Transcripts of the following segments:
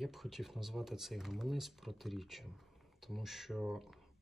Я б хотів назвати цей гаманець протиріччям, тому що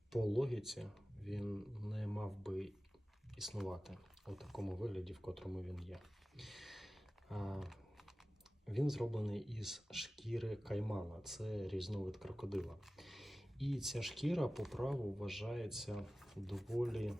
по логіці він не мав би існувати у такому вигляді, в котрому він є. Він зроблений із шкіри каймана, це різновид крокодила. І ця шкіра по праву вважається доволі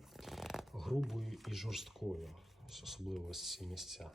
грубою і жорсткою, особливо ось ці місця.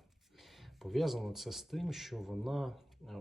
Пов'язано це з тим, що вона е,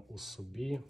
у собі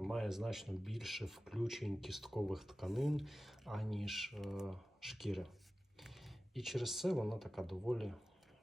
має значно більше включень кісткових тканин, аніж е, шкіри. І через це вона така доволі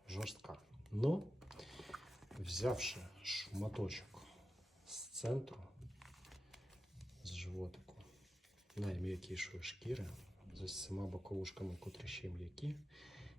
жорстка. Но, взявши шматочок з центру, з животику, найм'якішої шкіри, з ось цими боковушками, котрі ще м'які,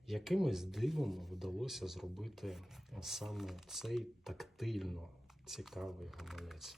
якимось дивом вдалося зробити саме цей тактильно цікавий гаманець.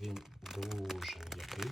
Він дуже м'який.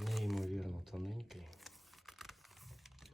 Неймовірно тоненький.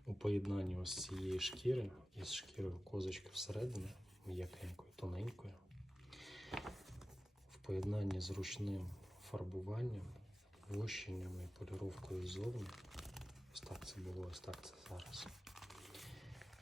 У поєднанні ось цієї шкіри із шкірою козочки всередині, м'якенькою, тоненькою. В поєднанні з ручним фарбуванням, вощенням і поліровкою ззовні. Ось так це було, ось так це зараз.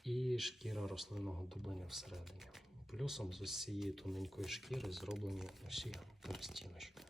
І шкіра рослинного дублення всередині. Плюсом з ось цієї тоненької шкіри зроблені усі перестіночки.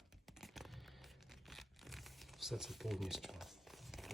Все це повністю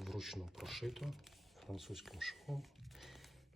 вручну прошито французьким швом,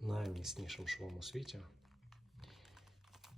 найміцнішим швом у світі.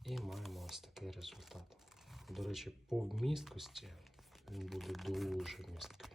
І маємо ось такий результат. До речі, по вмісткості він буде дуже вмісткий.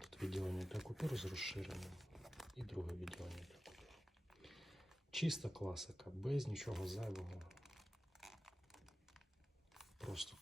Тут відділення для купюр з розширенням і друге відділення для купюр. Чиста класика, без нічого зайвого. Просто.